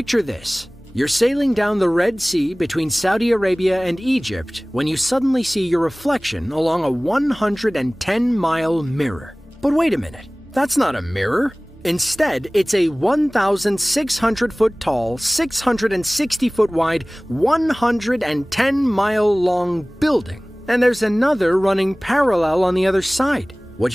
Picture this. You're sailing down the Red Sea between Saudi Arabia and Egypt when you suddenly see your reflection along a 110 mile mirror. But wait a minute, that's not a mirror. Instead, it's a 1,600 foot tall, 660 foot wide, 110 mile long building. And there's another running parallel on the other side. What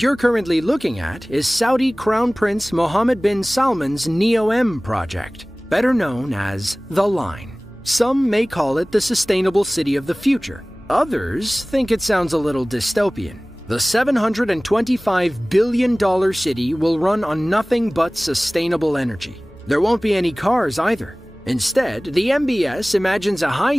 you're currently looking at is Saudi Crown Prince Mohammed bin Salman's NEOM project, better known as The Line. Some may call it the sustainable city of the future. Others think it sounds a little dystopian. The $725 billion city will run on nothing but sustainable energy. There won't be any cars either. Instead, the MBS imagines a high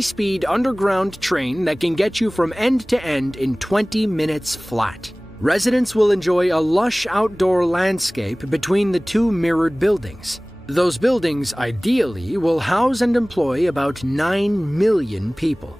speed underground train that can get you from end to end in 20 minutes flat. Residents will enjoy a lush outdoor landscape between the two mirrored buildings. Those buildings, ideally, will house and employ about 9 million people.